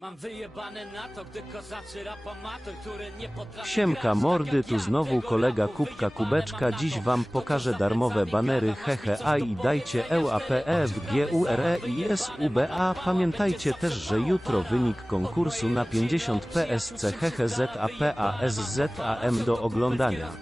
Mam wyjebane na to, gdy kozaczy rap amator, który nie potrafi Siemka mordy, tak jak tu znowu kolega Kubka Kubeczka. Dziś wam pokażę darmowe banery hehe a i dajcie powiedzenia, EUAPE wtedy w GURE i SUBA. Pamiętajcie też, że jutro wynik konkursu na 50 PSC hehe ZAPA SZAM do oglądania.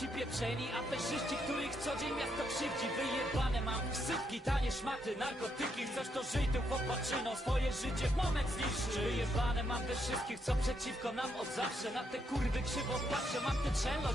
Ci pieprzeni afeszyści, których co dzień miasto krzywdzi Wyjebane mam wsypki, tanie szmaty, narkotyki Chcesz to żyj tu popatrzyną, swoje życie w moment zniszczy Wyjebane mam we wszystkich, co przeciwko nam od zawsze. Na te kurwy krzywo patrzę, mam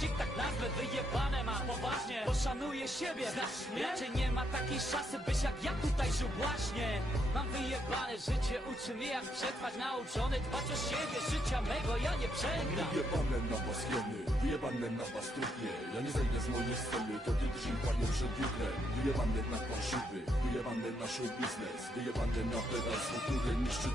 ich tak nazwę Wyjebane mam, poważnie, poszanuję siebie. Znasz mnie? Raczej nie ma takiej szansy, byś jak ja tutaj żył właśnie. Mam wyjebane życie, uczy mnie jak przetrwać Nauczony dbać o siebie, życia mego ja nie przegram. Wyjebane na was jony, wyjebane na was trupie Ja nie zejdę z mojej sceny, to ty drzyj panią przed jutrem. Wyjebane na parszywy, wyjebane na show biznes. Wyjebane na pedalstwo, które niszczy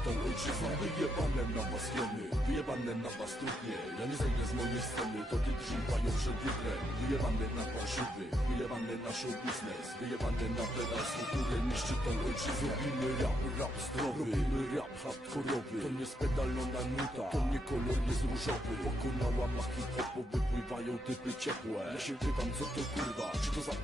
tą ojczyznę Wyjebane na was jony, wyjebane na was trupie Ja nie zejdę z mojej sceny, to ty drzyj panią przed jutrem. Wyjebane na parszywy, wyjebane na show biznes. Wyjebane na pedalstwo, które niszczy tą ojczyznę Robimy rap, rap zdrowy, robimy rap hardkorowy. To nie spedalona nuta, to nie kolor jest różowy. Wokół na łamach hip-hopu wypływają typy ciepłe. Ja się pytam co to kurwa, to za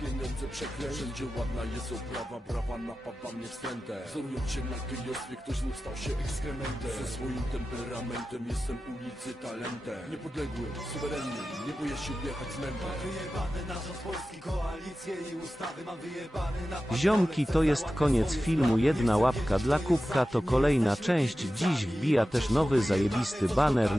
pieniądze przeklęć? Wszędzie ładna jest oprawa, brawa napawa mnie wstrętem Wzorując się na gejostwie, ktoś znów stał się ekskrementem. Ze swoim temperamentem jestem ulicy talentem. Niepodległym, suwerennym, nie boję się jechać z mętem. Wyjebany na rząd Polski, koalicje i ustawy. Mam wyjebany na Ziomki to jest koniec filmu. jedna łapka dla kubka to kolejna część. Dziś wbija też nowy zajebisty baner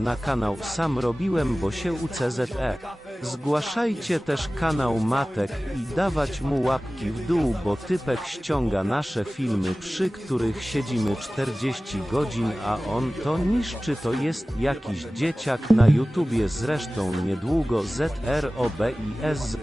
na kanał sam robiłem bo się UCZE zgłaszajcie też kanał Matek i dawać mu łapki w dół bo typek ściąga nasze filmy przy których siedzimy 40 godzin a on to niszczy. To jest jakiś dzieciak na YouTubie zresztą niedługo ZROBIS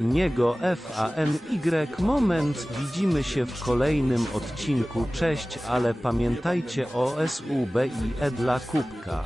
niego FANY moment widzimy się w kolejnym odcinku. Cześć ale pamiętajcie o SUBIE dla kubka